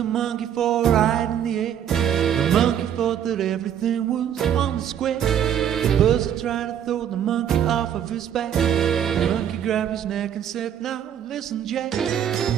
monkey for a ride in the air. The monkey thought that everything was on the square. The buzzer tried to throw the monkey off of his back. The monkey grabbed his neck and said, Now listen, Jack.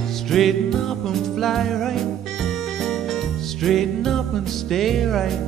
Straighten up and fly right. Straighten up and stay right.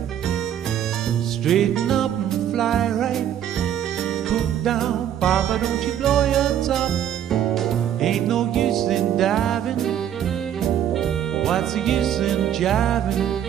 Straighten up and fly right. Cool down, Papa, don't you blow your top. Ain't no use What's the use in jiving?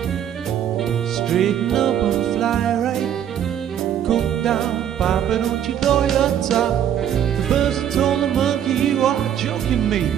Straighten up and fly right. Cool down, Papa, don't you blow your top. The buzzer told the monkey, You are joking me.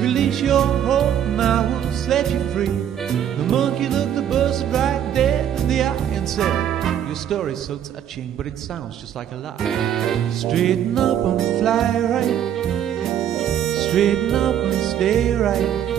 Release your hold and I will set you free. The monkey looked the buzzard right dead in the eye and said, Your story's so touching, but it sounds just like a lie. Straighten up and fly right. Straighten up and stay right.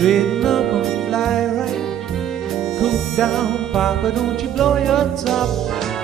Straighten up and fly right. Cool down, Papa, don't you blow your top.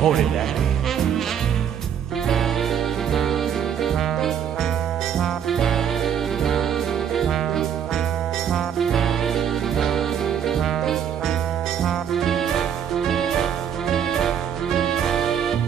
Hold it, Daddy.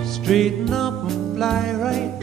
Straighten up and fly right.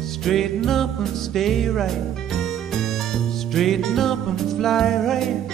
Straighten up and stay right. Straighten up and fly right.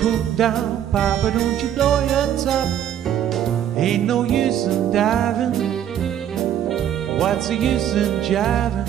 Cool down, Papa, don't you blow your top. Ain't no use in diving. What's the use in jiving?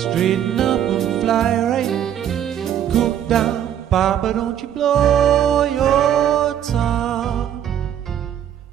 Straighten up and fly right. Cool down, Papa, don't you blow your top.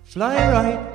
Fly right,